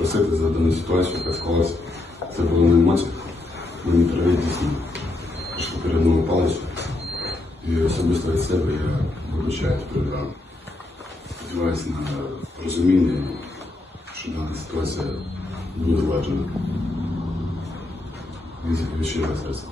перепросити за дану ситуацію, яка склалася. Це було на емоціях. Мені дійсно. Пішли передному палицю. І особисто від себе я вибачаюсь перед вами. Сподіваюся на розуміння, що дана ситуація буде владжена. Від щирого серця.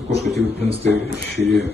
Також хотів би принести щирі,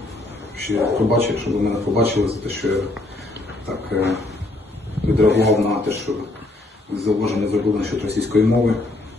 щирі пробачення, щоб мене побачили за те, що я так е, відреагував на те, що зауваження зробили насчет російської мови.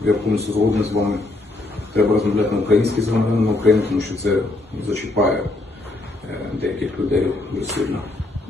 Я повністю згоден з вами. Треба розмовляти на українській з громадянами України, тому що це зачіпає е, деяких людей дуже сильно.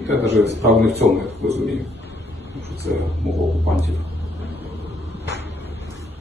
Це навіть справа не в цьому, я розумію. Тому що це мова окупантів.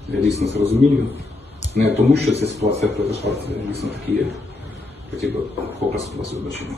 Я дійсно це розумію. Не тому, що ця ситуація произошла, це дійсно такі є. Хотів би попросити вас вибачення.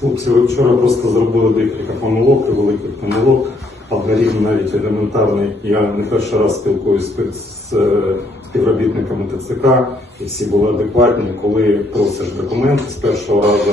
Хлопці, ви вчора просто зробили декілька помилок, великих помилок. Алгоритм навіть елементарний. Я не перший раз спілкуюся з, е, співробітниками ТЦК, і всі були адекватні. Коли просиш документи з першого разу,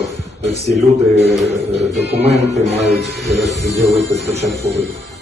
всі люди е, документи мають е, з'явити спочатку.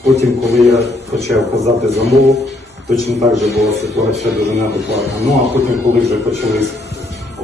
Потім, коли я почав казати замов, точно так же була ситуація дуже неадекватна. Ну а потім, коли вже почались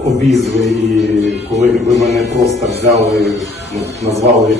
обізви, і коли ви мене просто взяли, ну, назвали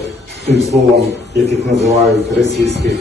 тим словом, яких називають російських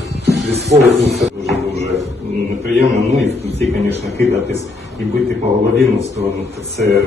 військових, ну це дуже дуже неприємно. Ну і в кінці, звісно, кидатись і бити по голові, ну сторону, це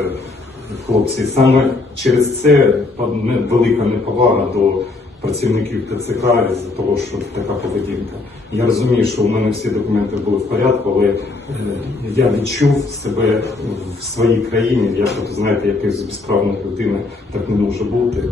хлопці. Саме через це велика неповага до працівників ТЦК з-за того, що така поведінка. Я розумію, що у мене всі документи були в порядку, але е, я відчув себе в своїй країні. Я тут, знаєте, якась безправна людина, так не може бути.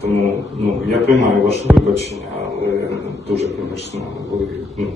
Тому ну я приймаю ваше вибачення, але дуже звісно, ви ну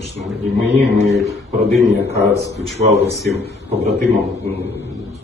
звісно, і мені, і моїй родині, яка співчувала всім побратимам, ну,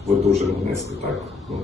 ви дуже нанесли так. ну,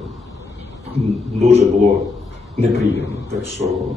дуже було неприємно. Так що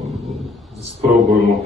спробуємо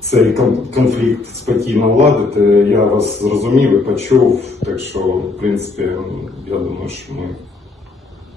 цей кон- конфлікт спокійно владити. Я вас зрозумів і почув. Так що, в принципі, я думаю, що ми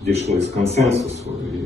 дійшли з консенсусу і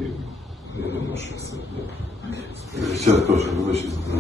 Сейчас тоже вышли за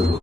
нас.